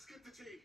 skip the tea.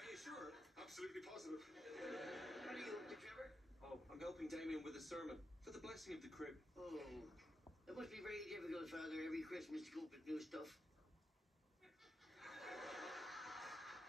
Are you sure? Absolutely positive. What are you up to, Trevor? Oh, I'm helping Damien with a sermon for the blessing of the crib. Oh, it must be very difficult, Father, every Christmas to cope with new stuff.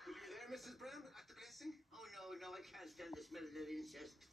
Will you there, Mrs. Brown, at the blessing? Oh, no, no, I can't stand the smell of that incest.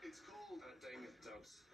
It's cold. Uh, Damien doubts.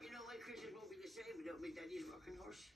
You know, my Christmas won't be the same without my daddy's rocking horse.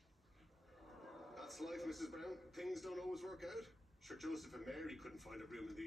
That's life, Mrs. Brown. Things don't always work out. Sure, Joseph and Mary couldn't find a room in the.